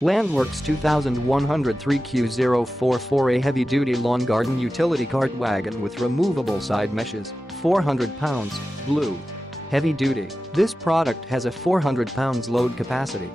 Landworks 2103Q044A heavy-duty lawn garden utility cart wagon with removable side meshes, 400 pounds, blue. Heavy duty, this product has a 400 pounds load capacity.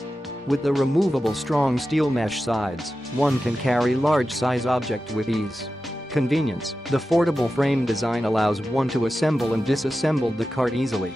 With the removable strong steel mesh sides, one can carry large size object with ease. Convenience, the foldable frame design allows one to assemble and disassemble the cart easily.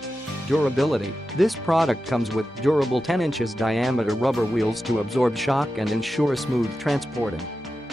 Durability, this product comes with durable 10 inches diameter rubber wheels to absorb shock and ensure smooth transporting.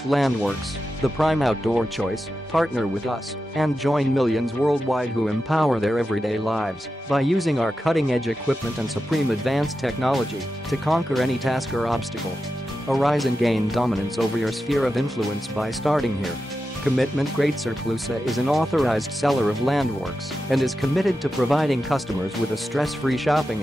Landworks, the prime outdoor choice, partner with us and join millions worldwide who empower their everyday lives by using our cutting-edge equipment and supreme advanced technology to conquer any task or obstacle. Arise and gain dominance over your sphere of influence by starting here. Commitment GreatCircleUSA is an authorized seller of Landworks and is committed to providing customers with a stress-free shopping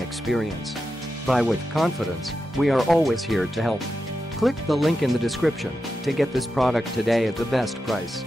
experience. Buy with confidence, we are always here to help. Click the link in the description to get this product today at the best price.